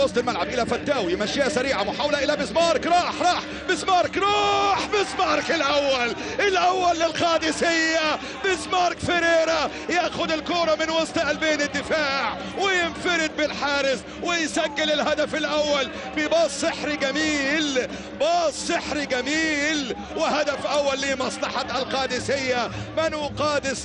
وسط الملعب إلى فتاوي يمشيها سريعة محاولة إلى بسمارك راح راح بسمارك راح بسمارك الأول الأول للقادسية بسمارك فيريرا يأخذ الكره من وسط قلبين الدفاع وينفرد بالحارس ويسجل الهدف الأول بباص سحري جميل باص سحري جميل وهدف أول لمصلحة القادسية. بنو قادس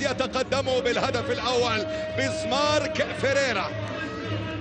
يتقدموا بالهدف الأول؟ بسمارك فيريرا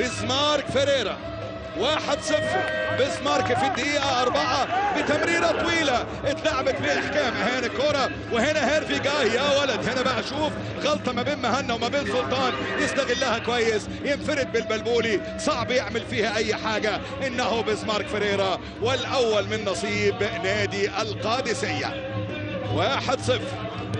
بسمارك فيريرا واحد صفر. بسمارك في الدقيقة أربعة بتمريرة طويلة. اتلعبت بإحكام. هنا الكرة وهنا هيرفي جاي. يا ولد هنا بقى شوف غلطة ما بين مهنا وما بين سلطان. يستغلها كويس. ينفرد بالبلبولي. صعب يعمل فيها أي حاجة. إنه بسمارك فريرا والأول من نصيب نادي القادسية. واحد صفر.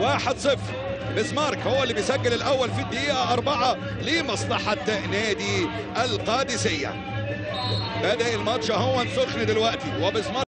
واحد صفر. بسمارك هو اللي بيسجل الأول في الدقيقة أربعة لمصلحة نادي القادسية. بدا الماتش أهو سخن دلوقتي. وبسمارك